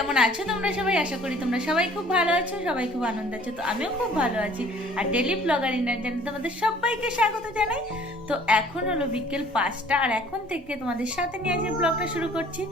কেমন আছো তোমরা সবাই? আশা করি তোমরা সবাই খুব ভালো আছো, সবাই খুব আনন্দ আছো, তো আমিও খুব ভালো আছি। আর ডেলি ব্লগার ইন্ডিয়ান চ্যানেল তোমাদের সবাইকে স্বাগত জানাই। তো এখন হলো বিকেল পাঁচটা, আর এখন থেকে তোমাদের সাথে নিয়ে আজকে ব্লগটা শুরু করছি।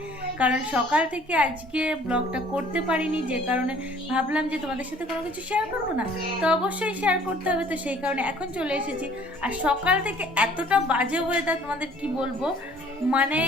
কারণ সকাল থেকে আজকে ব্লগটা করতে পারিনি, যে কারণে ভাবলাম যে তোমাদের সাথে কোনো কিছু শেয়ার করব না। তো অবশ্যই শেয়ার করতে হবে, তো সেই কারণে এখন চলে এসেছি। আর সকাল থেকে এতটা বাজে ওয়েদার তোমাদের কি বলব? মানে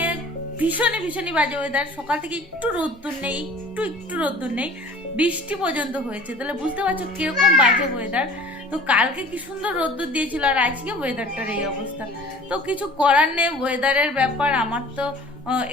ভীষণই ভীষণই বাজে ওয়েদার সকাল থেকে একটু রোদ্দুর নেই, একটু একটু রোদ্দুর নেই। বৃষ্টি পর্যন্ত হয়েছে, তাহলে বুঝতে পারছ কীরকম বাজে ওয়েদার তো কালকে কি সুন্দর রোদ্দুর দিয়েছিল, আর আজকে ওয়েদারটার এই অবস্থা। তো কিছু করার নেই ওয়েদারের ব্যাপার। আমার তো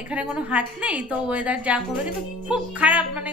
এখানে কোনো হাত নেই, তো ওয়েদার যা করবে, কিন্তু খুব খারাপ মানে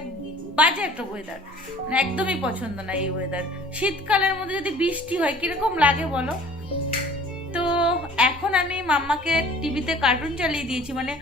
বাজে একটা ওয়েদার মানে একদমই পছন্দ না এই ওয়েদার শীতকালের মধ্যে যদি বৃষ্টি হয়, কীরকম লাগে বলো? তো এখন আমি মাম্মাকে টিভিতে কার্টুন চালিয়ে দিয়েছি মানে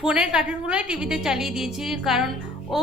ফোনের কার্টুনগুলোই টিভিতে চালিয়ে দিয়েছি, কারণ ও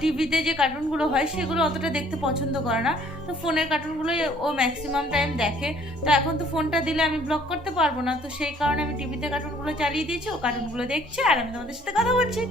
টিভিতে যে কার্টুনগুলো হয় সেগুলো অতটা দেখতে পছন্দ করে না। তো ফোনের কার্টুনগুলোই ও ম্যাক্সিমাম টাইম দেখে। তো এখন তো ফোনটা দিলে আমি ব্লক করতে পারব না, তো সেই কারণে আমি টিভিতে কার্টুনগুলো চালিয়ে দিয়েছি, ও কার্টুনগুলো দেখছে, আর আমি তোমাদের সাথে কথা বলছি।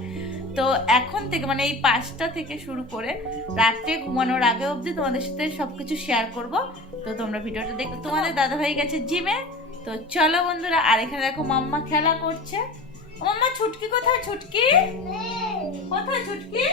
তো এখন থেকে মানে এই পাঁচটা থেকে শুরু করে রাত্রে ঘুমানোর আগে অবধি তোমাদের সাথে সব কিছু শেয়ার করব। তো তোমরা ভিডিওটা দেখো। তোমাদের দাদাভাই গেছে জিমে তো চলো বন্ধুরা, আর এখানে দেখো মাম্মা খেলা করছে। ও মাম্মা ছুটকি কোথায়? ছুটকি? কোথায় ছুটকি?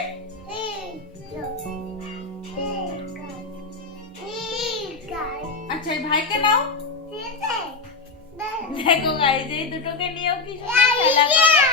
আচ্ছা ভাইকে নাও। দেখো গাইজ এই দুটোকে নিয়েও কি খেলা হ্যাঁ।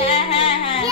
হ্যাঁ হ্যাঁ হ্যাঁ।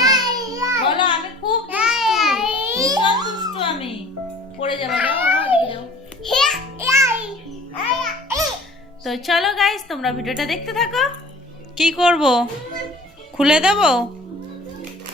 বলো, আমি খুব আমি। পড়ে যাব তো চলো গাইজ তোমরা ভিডিওটা দেখতে থাকো। কি করব? খুলে দেব?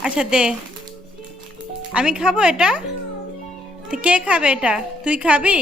আচ্ছা দে। আমি খাব এটা? কে খাবে এটা? তুই খাবি?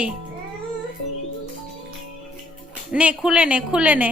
নে, খুলে নে খুলে নে।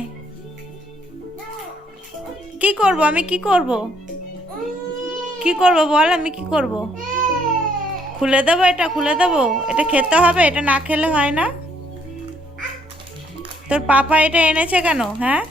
কি করব? আমি কি করব? কি করব বল, আমি কি করব? খুলে দেবো এটা, খুলে দেবো? এটা খেতে হবে, এটা না খেলে হয় না? তোর পাপা এটা এনেছে কেন হ্যাঁ?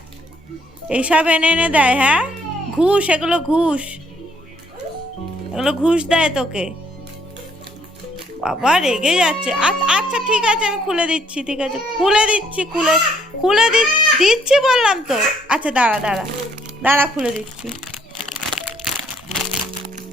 এইসব এনে এনে দেয় হ্যাঁ? ঘুষ, এগুলো ঘুষ। এগুলো ঘুষ দেয় তোকে। বাবা, রেগে যাচ্ছে। আচ্ছা ঠিক আছে, আমি খুলে দিচ্ছি, ঠিক আছে। খুলে দিচ্ছি, খুলে খুলে দিচ্ছি বললাম তো। আচ্ছা দাঁড়া দাঁড়া। দাঁড়া, খুলে দিচ্ছি।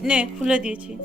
নে, খুলে দিয়েছি।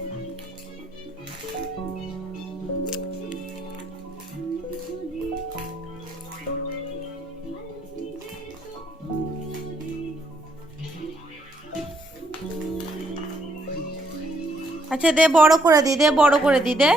আচ্ছা দে, বড় করে দি, দে, বড় করে দি, দে।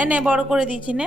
এ নে, বড় করে দিয়েছি, নে।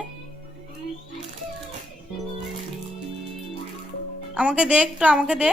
আমাকে দে একটু, আমাকে দে।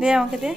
দে, আমাকে দে।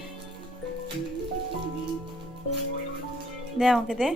দে, আমাকে দে।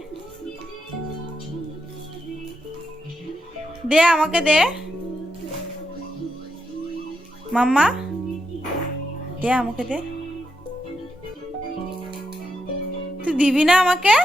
দে, আমাকে দে। মাম্মা? দে আমাকে দে। তুই দিবি না আমাকে?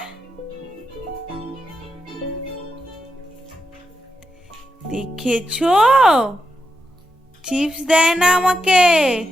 দেখেছ? চিপস দেয় না আমাকে।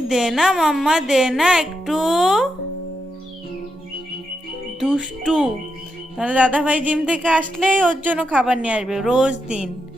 দে না মাম্মা, দে না একটু। দুষ্টু। তাহলে দাদাভাই জিম থেকে আসলেই ওর জন্য খাবার নিয়ে আসবে, রোজ দিন।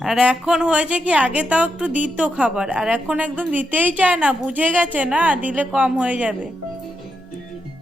আর এখন হয়েছে কি, আগে তাও একটু দিত খাবার, আর এখন একদম দিতেই চায় না, বুঝে গেছে না, দিলে কম হয়ে যাবে।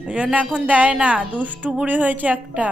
ওই জন্য এখন দেয় না, দুষ্টু বুড়ি হয়েছে একটা।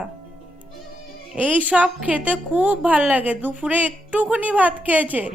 এই সব খেতে খুব ভালো লাগে, দুপুরে একটুখানি ভাত খেয়েছে,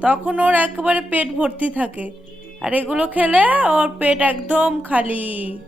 তখন ওর একেবারে পেট ভর্তি থাকে। আর এগুলো খেলে ওর পেট একদম খালি।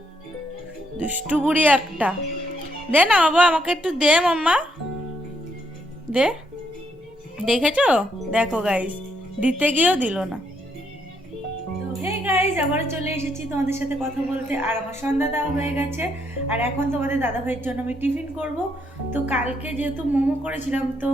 দুষ্টু বুড়ি একটা। দে না বাবা, আমাকে একটু দে মাম্মা। দে। দেখেছ? দেখো গাইস দিতে গিয়েও দিল না। তো হে গাইজ আবারও চলে এসেছি তোমাদের সাথে কথা বলতে। আর আমার সন্ধ্যা দেওয়া হয়ে গেছে। আর এখন তোমাদের দাদা ভাইয়ের জন্য আমি টিফিন করব। তো কালকে যেহেতু মোমো করেছিলাম, তো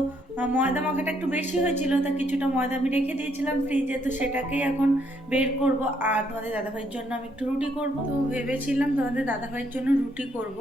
ময়দা মাখাটা একটু বেশি হয়েছিল, তা কিছুটা ময়দা আমি রেখে দিয়েছিলাম ফ্রিজে তো সেটাকেই এখন বের করব। আর তোমাদের দাদা ভাইয়ের জন্য আমি একটু রুটি করব। তো ভেবেছিলাম তোমাদের দাদা ভাইয়ের জন্য রুটি করব।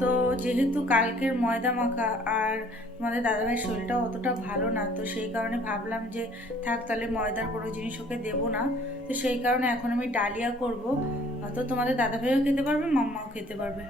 তো যেহেতু কালকের ময়দা মাখা আর তোমাদের দাদাভাইয়ের শরীরটা অতটা ভালো না, তো সেই কারণে ভাবলাম যে থাক তাহলে ময়দার কোনো জিনিস ওকে দেবো না। তো সেই কারণে এখন আমি ডালিয়া করব। তো তোমাদের দাদাভাইও খেতে পারবে, মাম্মাও খেতে পারবে।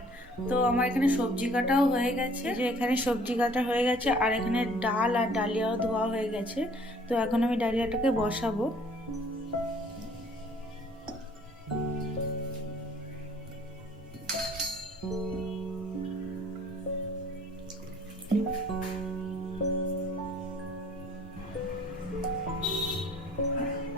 তো আমার এখানে সবজি কাটাও হয়ে গেছে। যে এখানে সবজি কাটা হয়ে গেছে আর এখানে ডাল আর ডালিয়াও ধোয়া হয়ে গেছে। তো এখন আমি ডালিয়াটাকে বসাবো।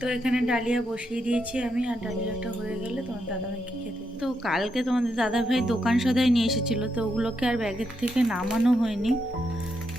তো এখানে ডালিয়া বসিয়ে দিয়েছি আমি আর ডালিয়াটা হয়ে গেলে তোমার দাদাভাইকে খেতে তো কালকে তোমাদের দাদাভাই দোকান সদাই নিয়ে এসেছিল তো ওগুলোকে আর ব্যাগের থেকে নামানো হয়নি।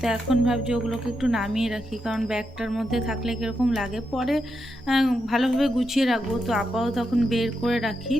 তো এখন ভাবছি ওগুলোকে একটু নামিয়ে রাখি কারণ ব্যাগটার মধ্যে থাকলে কীরকম লাগে। পরে ভালোভাবে গুছিয়ে রাখব তো আপাও তখন বের করে রাখি।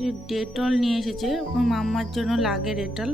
যে ডেটল নিয়ে এসেছে ওর মাম্মার জন্য লাগে ডেটল।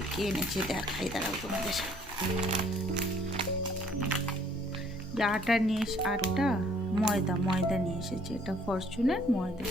কে কে এনেছে দেখাই, দাঁড়াও তোমাদের আটা নিয়ে এস- আটা ময়দা ময়দা নিয়ে এসেছে, এটা ফরচুনের ময়দা।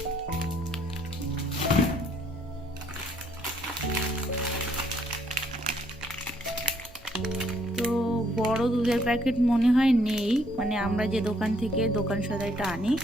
তো বড় দুধের প্যাকেট মনে হয় নেই মানে আমরা যে দোকান থেকে দোকান সদাইটা আনি,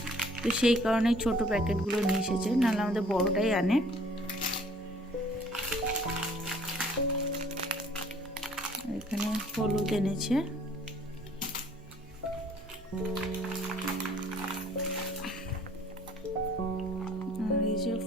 তো সেই কারণে ছোট প্যাকেটগুলো নিয়ে এসেছে, নাহলে আমাদের বড়টাই আনে। হলুদ এনেছে।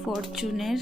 ফরচুনের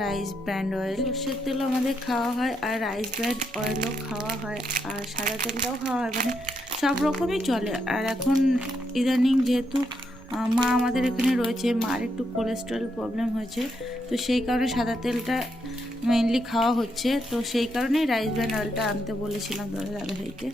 রাইস ব্র্যান্ড অয়েল। সর্ষের তেলও আমাদের খাওয়া হয় আর রাইস ব্র্যান্ড অয়েলও খাওয়া হয় আর সাদা তেলটাও খাওয়া হয় মানে সব রকমই চলে। আর এখন ইদানিং যেহেতু মা আমাদের এখানে রয়েছে, মার একটু কোলেস্ট্রল প্রবলেম হয়েছে, তো সেই কারণে সাদা তেলটা মেইনলি খাওয়া হচ্ছে। তো সেই কারণেই রাইস ব্র্যান্ড অয়েলটা আনতে বলেছিলাম তোমাদের দাদাভাইকে।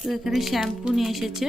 তো এখানে শ্যাম্পু নিয়ে এসেছে।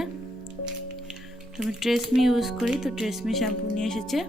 তো আমি ট্রেসমি ইউজ করি, তো ট্রেসমি শ্যাম্পু নিয়ে এসেছে।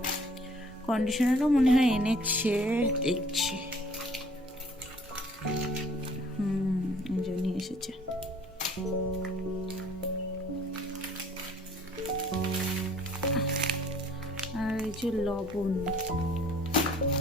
কন্ডিশনারও মনে হয় এনেছে, দেখছি। হুম এসেছে। আর এই যে লবণ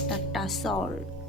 টাটা সল্ট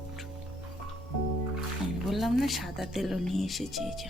বললাম না, সাদা তেলও নিয়ে এসেছে এই যে।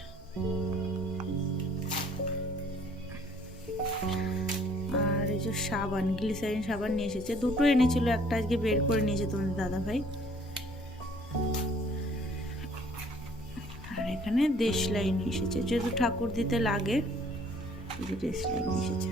আর এই যে সাবান, গ্লিসারিন সাবান নিয়ে এসেছে। দুটো এনেছিল, একটা আজকে বের করে নিয়েছে তোমাদের দাদা ভাই আর এখানে দেশলাই নিয়ে এসেছে। যেহেতু ঠাকুর দিতে লাগে এসেছে।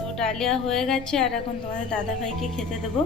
তো ডালিয়া হয়ে গেছে, আর এখন তোমাদের দাদা ভাইকে খেতে দেবো।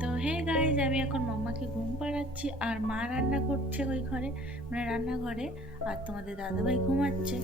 তো হে গাইজ আমি এখন মাম্মাকে ঘুম পাড়াচ্ছি আর মা রান্না করছে ওই ঘরে মানে রান্নাঘরে, আর তোমাদের দাদাভাই ঘুমাচ্ছে।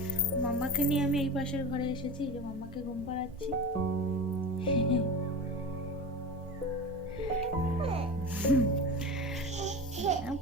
মাম্মাকে নিয়ে আমি এই পাশের ঘরে এসেছি যে মাম্মাকে ঘুম পাড়াচ্ছি।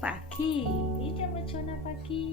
পাখি, এই যে আমার সোনা পাখি।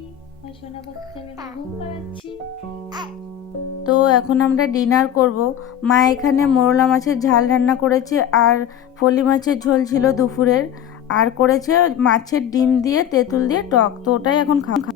তো এখন আমরা ডিনার করব। মা এখানে মোরলা মাছের ঝাল রান্না করেছে আর ফলি মাছের ঝোল ছিল দুপুরের। আর করেছে মাছের ডিম দিয়ে তেঁতুল দিয়ে টক, তো ওটাই এখন খাওয়া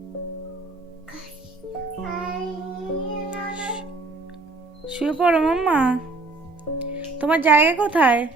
শুয়ে পড়ো মাম্মা। তোমার জায়গা কোথায়?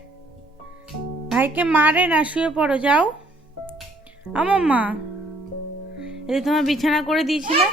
ভাইকে মারে না, শুয়ে পড়ো, যাও। আমাম্মা এই যে তোমার বিছানা করে দিয়েছিলে?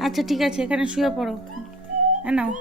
আচ্ছা ঠিক আছে এখানে শুয়ে পড়ো। হ্যাঁ নাও।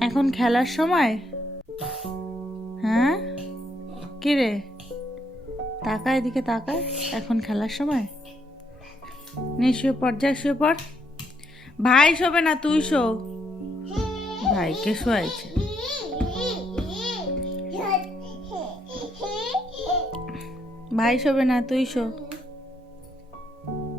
এখন খেলার সময়? হ্যাঁ? কি রে? তাকা এদিকে তাকায়। এখন খেলার সময়? নে শুয়ে পড় যা শুয়ে পড়। ভাই শোবে না তুই শো। ভাইকে শোয়াইছে। ভাই শোবে না, তুই শো।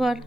পড়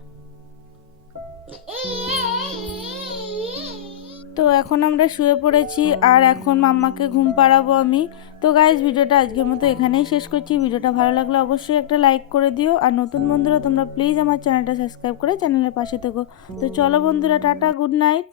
তো এখন আমরা শুয়ে পড়েছি, আর এখন মাম্মাকে ঘুম পাড়াবো আমি। তো গাইজ ভিডিওটা আজকের মতো এখানেই শেষ করছি। ভিডিওটা ভালো লাগলে অবশ্যই একটা লাইক করে দিও। আর নতুন বন্ধুরা, তোমরা প্লিজ আমার চ্যানেলটা সাবস্ক্রাইব করে চ্যানেলের পাশে থেকো। তো চলো বন্ধুরা, টাটা গুড নাইট